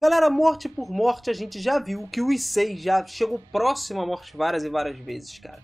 Galera, morte por morte, a gente já viu que o Issei já chegou próximo à morte várias e várias vezes, cara.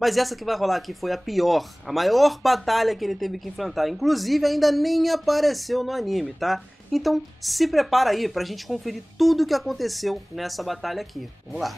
Mas essa que vai rolar aqui foi a pior, a maior batalha que ele teve que enfrentar. Inclusive, ainda nem apareceu no anime, tá? Então, se prepara aí pra gente conferir tudo o que aconteceu nessa batalha aqui. Vamos lá.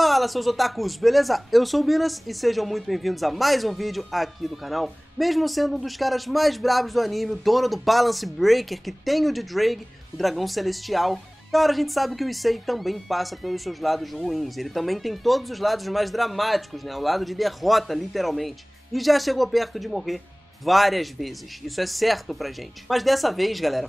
Fala seus otakus, beleza? Eu sou o Minas e sejam muito bem-vindos a mais um vídeo aqui do canal. Mesmo sendo um dos caras mais bravos do anime, o dono do Balance Breaker, que tem o de Drake, o dragão celestial, Cara, a gente sabe que o Issei também passa pelos seus lados ruins. Ele também tem todos os lados mais dramáticos, né? O lado de derrota, literalmente. E já chegou perto de morrer várias vezes. Isso é certo pra gente. Mas dessa vez, galera,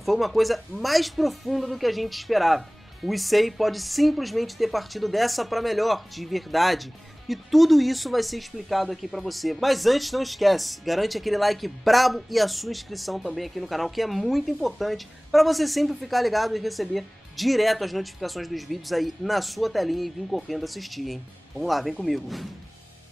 foi uma coisa mais profunda do que a gente esperava. O Issei pode simplesmente ter partido dessa pra melhor, de verdade. E tudo isso vai ser explicado aqui pra você. Mas antes, não esquece, garante aquele like brabo e a sua inscrição também aqui no canal, que é muito importante para você sempre ficar ligado e receber direto as notificações dos vídeos aí na sua telinha e vir correndo assistir, hein? Vamos lá, vem comigo.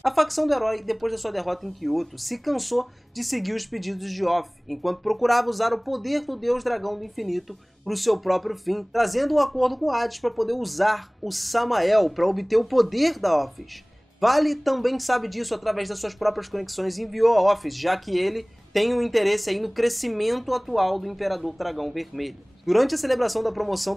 A facção do herói, depois da sua derrota em Kyoto, se cansou de seguir os pedidos de Off, enquanto procurava usar o poder do Deus Dragão do Infinito para o seu próprio fim, trazendo um acordo com Hades para poder usar o Samael para obter o poder da Office. Vale também sabe disso através das suas próprias conexões e enviou a Office, já que ele tem um interesse aí no crescimento atual do Imperador Dragão Vermelho. Durante a celebração da promoção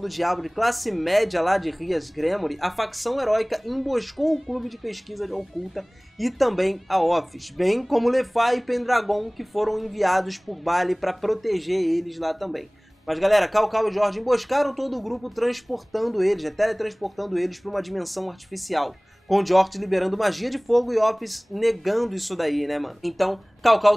do Diabo de classe média lá de Rias Gremory, a facção heróica emboscou o clube de pesquisa oculta e também a Office, bem como Lefy e Pendragon que foram enviados por Bali para proteger eles lá também. Mas galera, Cal Cal e George emboscaram todo o grupo transportando eles, né, teletransportando eles para uma dimensão artificial com Jort liberando magia de fogo e Ops negando isso daí, né, mano? Então, Calcal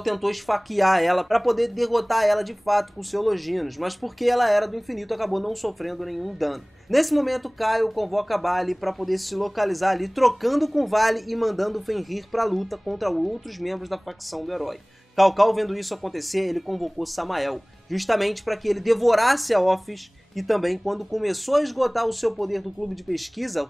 tentou esfaquear ela para poder derrotar ela de fato com seus Loginos, mas porque ela era do infinito acabou não sofrendo nenhum dano. Nesse momento, Caio convoca Bali para poder se localizar ali, trocando com Vale e mandando Fenrir para luta contra outros membros da facção do herói. Calcal vendo isso acontecer, ele convocou Samael, justamente para que ele devorasse a Office e também quando começou a esgotar o seu poder do clube de pesquisa,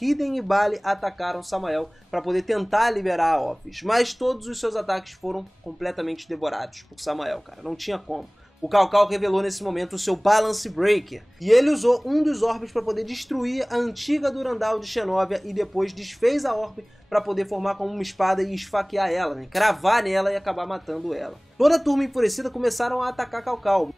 Hiden e Bali atacaram Samael para poder tentar liberar a Office, mas todos os seus ataques foram completamente devorados por Samael, cara, não tinha como. O Calcal revelou nesse momento o seu Balance Breaker, e ele usou um dos orbes para poder destruir a antiga Durandal de Xenóvia e depois desfez a orbe para poder formar como uma espada e esfaquear ela, né? cravar nela e acabar matando ela. Toda a turma enfurecida começaram a atacar Calcal,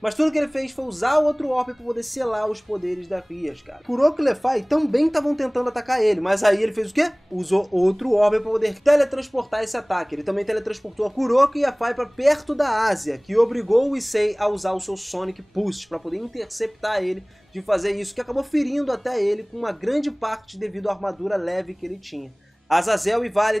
mas tudo que ele fez foi usar o outro orbe para poder selar os poderes da Rias, cara. Kuroko e Lefai também estavam tentando atacar ele, mas aí ele fez o quê? Usou outro orbe para poder teletransportar esse ataque. Ele também teletransportou a Kuroko e a Fai para perto da Ásia, que obrigou o Issei a usar o seu Sonic Pulse para poder interceptar ele de fazer isso, que acabou ferindo até ele com uma grande parte devido à armadura leve que ele tinha. Azazel e Vale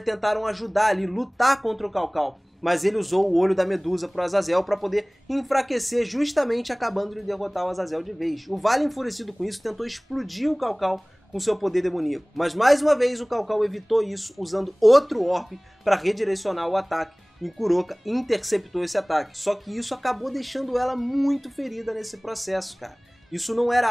tentaram ajudar ali, lutar contra o Calcal, mas ele usou o olho da Medusa pro Azazel para poder enfraquecer, justamente acabando de derrotar o Azazel de vez. O Vale, enfurecido com isso, tentou explodir o Calcal com seu poder demoníaco, mas mais uma vez o Calcal evitou isso usando outro Orb para redirecionar o ataque e Kuroka interceptou esse ataque. Só que isso acabou deixando ela muito ferida nesse processo, cara. Isso não era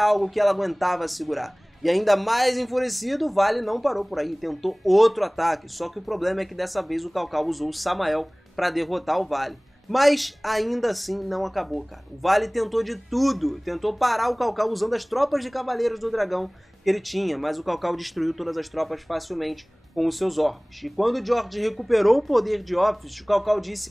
algo que ela aguentava segurar. E ainda mais enfurecido, Vale não parou por aí, tentou outro ataque. Só que o problema é que dessa vez o Calcal usou o Samael para derrotar o Vale. Mas ainda assim não acabou, cara. O Vale tentou de tudo, tentou parar o Calcal usando as tropas de Cavaleiros do Dragão que ele tinha, mas o Calcal destruiu todas as tropas facilmente com os seus orbes. E quando George recuperou o poder de Office, o Calcal disse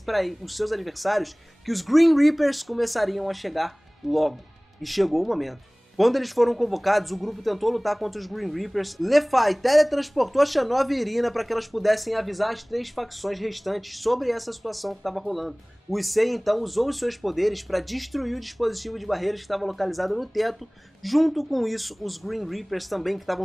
para os seus adversários que os Green Reapers começariam a chegar logo. E chegou o momento. Quando eles foram convocados, o grupo tentou lutar contra os Green Reapers. Lefai teletransportou a Xanova e Irina para que elas pudessem avisar as três facções restantes sobre essa situação que estava rolando. O Issei então usou os seus poderes para destruir o dispositivo de barreiras que estava localizado no teto. Junto com isso, os Green Reapers também, que estavam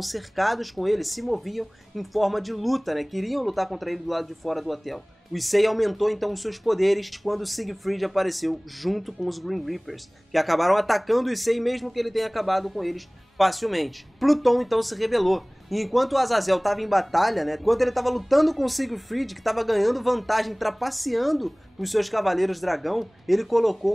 cercados com ele, se moviam em forma de luta, né? Queriam lutar contra ele do lado de fora do hotel. O Issei aumentou então os seus poderes quando Siegfried apareceu junto com os Green Reapers, que acabaram atacando o Issei mesmo que ele tenha acabado com eles facilmente. Pluton então se rebelou e enquanto o Azazel estava em batalha, né, enquanto ele estava lutando com Siegfried, que estava ganhando vantagem, trapaceando os seus cavaleiros dragão, ele colocou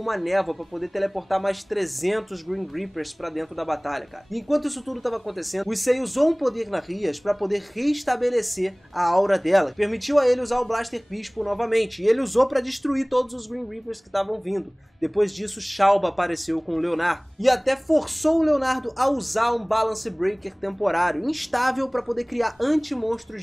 uma névoa para poder teleportar mais 300 Green Reapers para dentro da batalha, cara. Enquanto isso tudo estava acontecendo, o Issei usou um poder na Rias para poder restabelecer a aura dela, permitiu a ele usar o Blaster Bispo novamente, e ele usou para destruir todos os Green Reapers que estavam vindo. Depois disso, Shalba apareceu com o Leonardo e até forçou o Leonardo a usar um Balance Breaker temporário, instável para poder criar anti-monstros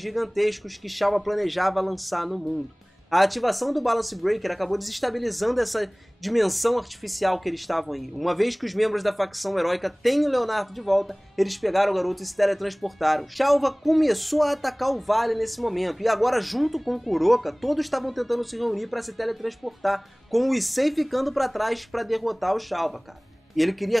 gigantescos que Shalba planejava lançar no mundo. A ativação do Balance Breaker acabou desestabilizando essa dimensão artificial que eles estavam aí. Uma vez que os membros da facção heróica têm o Leonardo de volta, eles pegaram o garoto e se teletransportaram. Shalva começou a atacar o vale nesse momento, e agora junto com Kuroka, todos estavam tentando se reunir para se teletransportar, com o Issei ficando para trás para derrotar o Shalva, cara. E ele queria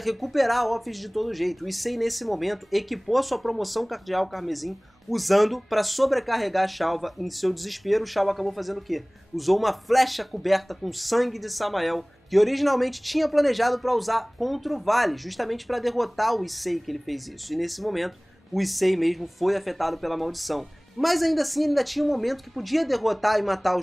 recuperar a Office de todo jeito. O Issei, nesse momento, equipou sua promoção cardial carmesim usando para sobrecarregar a Shalva em seu desespero. Shalva acabou fazendo o quê? Usou uma flecha coberta com sangue de Samael, que originalmente tinha planejado para usar contra o Vale, justamente para derrotar o Issei que ele fez isso. E nesse momento, o Issei mesmo foi afetado pela maldição. Mas ainda assim, ele ainda tinha um momento que podia derrotar e matar o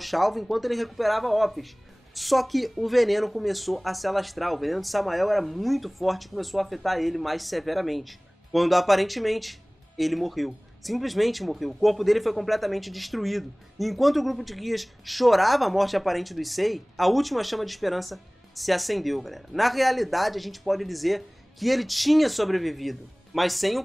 Shalva enquanto ele recuperava Office. Só que o veneno começou a se alastrar, o veneno de Samael era muito forte e começou a afetar ele mais severamente. Quando aparentemente ele morreu simplesmente morreu. O corpo dele foi completamente destruído. E enquanto o grupo de guias chorava a morte aparente do Issei, a última chama de esperança se acendeu, galera. Na realidade, a gente pode dizer que ele tinha sobrevivido, mas sem o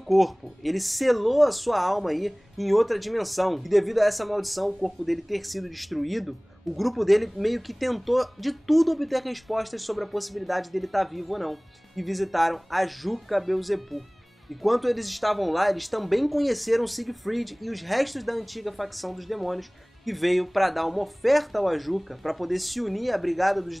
corpo. Ele selou a sua alma aí em outra dimensão. E devido a essa maldição, o corpo dele ter sido destruído, o grupo dele meio que tentou de tudo obter respostas sobre a possibilidade dele estar vivo ou não. E visitaram a Juca Beelzebub, Enquanto eles estavam lá, eles também conheceram Siegfried e os restos da antiga facção dos demônios, que veio para dar uma oferta ao Ajuka para poder se unir à Brigada dos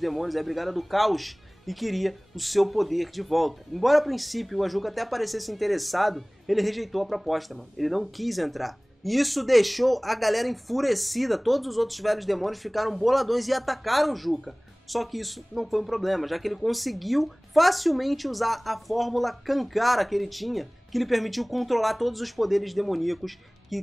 Demônios, à Brigada do Caos, e queria o seu poder de volta. Embora a princípio o Ajuka até parecesse interessado, ele rejeitou a proposta, mano. Ele não quis entrar. E isso deixou a galera enfurecida, todos os outros velhos demônios ficaram boladões e atacaram Juca. Só que isso não foi um problema, já que ele conseguiu facilmente usar a fórmula Kankara que ele tinha, que lhe permitiu controlar todos os poderes demoníacos que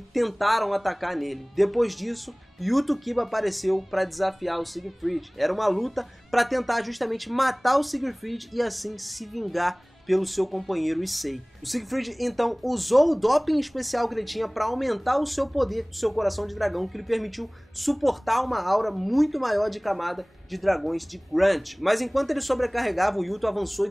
tentaram atacar nele. Depois disso, Yuto Kiba apareceu para desafiar o Siegfried. Era uma luta para tentar justamente matar o Siegfried e assim se vingar pelo seu companheiro Issei. O Siegfried então usou o doping especial que ele tinha para aumentar o seu poder do seu coração de dragão, que lhe permitiu suportar uma aura muito maior de camada de dragões de Grant. Mas enquanto ele sobrecarregava, o Yuto avançou e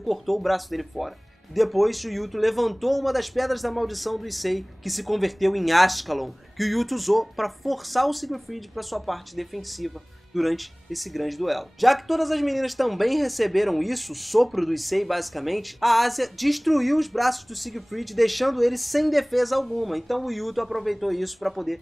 cortou o braço dele fora. Depois, o Yuto levantou uma das pedras da maldição do Issei, que se converteu em Ashkelon, que o Yuto usou para forçar o Siegfried para sua parte defensiva durante esse grande duelo. Já que todas as meninas também receberam isso, sopro do Issei basicamente, a Ásia destruiu os braços do Siegfried, deixando ele sem defesa alguma. Então o Yuto aproveitou isso para poder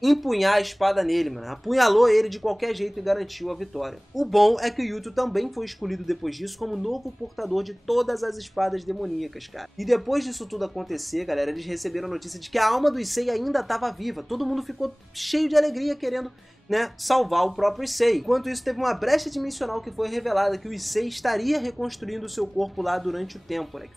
empunhar a espada nele, mano. Apunhalou ele de qualquer jeito e garantiu a vitória. O bom é que o Yuto também foi escolhido depois disso como novo portador de todas as espadas demoníacas, cara. E depois disso tudo acontecer, galera, eles receberam a notícia de que a alma do Issei ainda estava viva. Todo mundo ficou cheio de alegria querendo né, salvar o próprio Issei. Enquanto isso, teve uma brecha dimensional que foi revelada que o Issei estaria reconstruindo seu corpo lá durante o tempo, né, que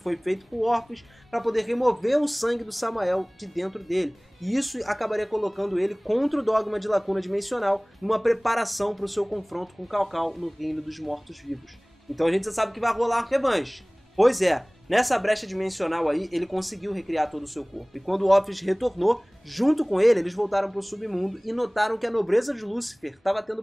foi feito por Orcus para poder remover o sangue do Samael de dentro dele. E isso acabaria colocando ele contra o dogma de lacuna dimensional, numa preparação para o seu confronto com Calcal no reino dos mortos-vivos. Então a gente já sabe que vai rolar revanche. Pois é, Nessa brecha dimensional aí, ele conseguiu recriar todo o seu corpo. E quando o Office retornou, junto com ele, eles voltaram para o submundo e notaram que a nobreza de Lúcifer estava tendo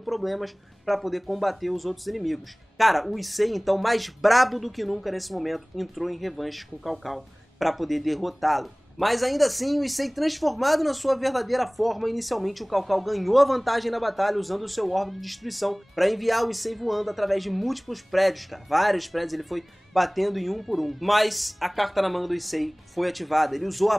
problemas para poder combater os outros inimigos. Cara, o Issei, então, mais brabo do que nunca nesse momento, entrou em revanche com Calcal para poder derrotá-lo. Mas ainda assim, o Issei transformado na sua verdadeira forma, inicialmente o Calcal ganhou a vantagem na batalha usando o seu orbe de destruição para enviar o Issei voando através de múltiplos prédios, cara. Vários prédios, ele foi batendo em um por um. Mas a carta na manga do Issei foi ativada. Ele usou a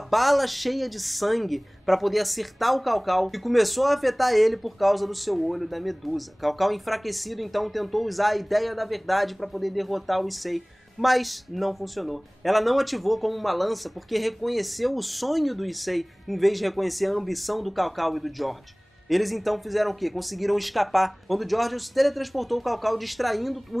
bala cheia de sangue para poder acertar o Calcal e começou a afetar ele por causa do seu olho da Medusa. Calcal enfraquecido então tentou usar a ideia da verdade para poder derrotar o Issei mas não funcionou. Ela não ativou como uma lança porque reconheceu o sonho do Issei em vez de reconhecer a ambição do Calcal e do George. Eles então fizeram o quê? Conseguiram escapar. Quando George se teletransportou o Calcal, distraindo o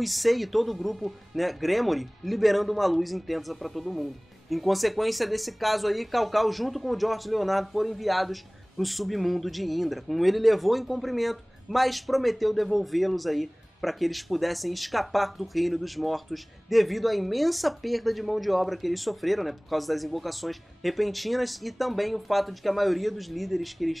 Issei e todo o grupo né, Gremory, liberando uma luz intensa para todo mundo. Em consequência desse caso aí, Calcal junto com o George Leonardo foram enviados para o submundo de Indra, como ele levou em cumprimento, mas prometeu devolvê-los aí para que eles pudessem escapar do reino dos mortos devido à imensa perda de mão de obra que eles sofreram, né, por causa das invocações repentinas e também o fato de que a maioria dos líderes que eles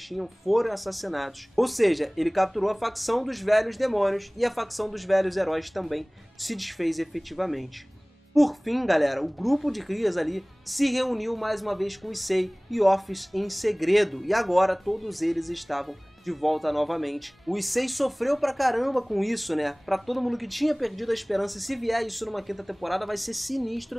tinham foram assassinados. Ou seja, ele capturou a facção dos velhos demônios e a facção dos velhos heróis também se desfez efetivamente. Por fim, galera, o grupo de crias ali se reuniu mais uma vez com Issei e Office em segredo, e agora todos eles estavam de volta novamente. O Issei sofreu pra caramba com isso, né? Pra todo mundo que tinha perdido a esperança, e se vier isso numa quinta temporada, vai ser sinistro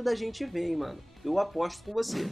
da gente ver, hein, mano? Eu aposto com você.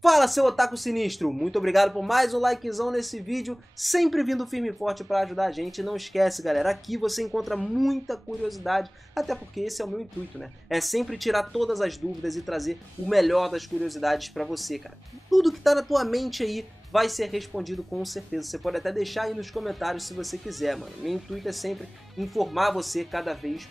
Fala, seu otaku sinistro! Muito obrigado por mais um likezão nesse vídeo, sempre vindo firme e forte para ajudar a gente. Não esquece, galera, aqui você encontra muita curiosidade, até porque esse é o meu intuito, né? É sempre tirar todas as dúvidas e trazer o melhor das curiosidades para você, cara. Tudo que tá na tua mente aí vai ser respondido com certeza. Você pode até deixar aí nos comentários se você quiser, mano. Meu intuito é sempre informar você cada vez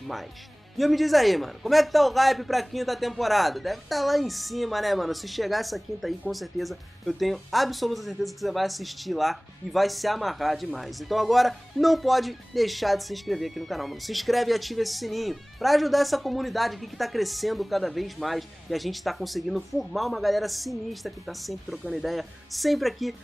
mais. E me diz aí, mano, como é que tá o hype pra quinta temporada? Deve estar tá lá em cima, né, mano? Se chegar essa quinta aí, com certeza, eu tenho absoluta certeza que você vai assistir lá e vai se amarrar demais. Então agora, não pode deixar de se inscrever aqui no canal, mano. Se inscreve e ativa esse sininho pra ajudar essa comunidade aqui que tá crescendo cada vez mais e a gente tá conseguindo formar uma galera sinistra que tá sempre trocando ideia, sempre aqui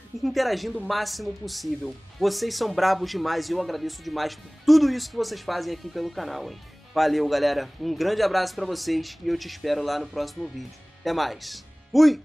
interagindo o máximo possível. Vocês são brabos demais e eu agradeço demais por tudo isso que vocês fazem aqui pelo canal, hein? Valeu, galera. Um grande abraço para vocês e eu te espero lá no próximo vídeo. Até mais. Fui!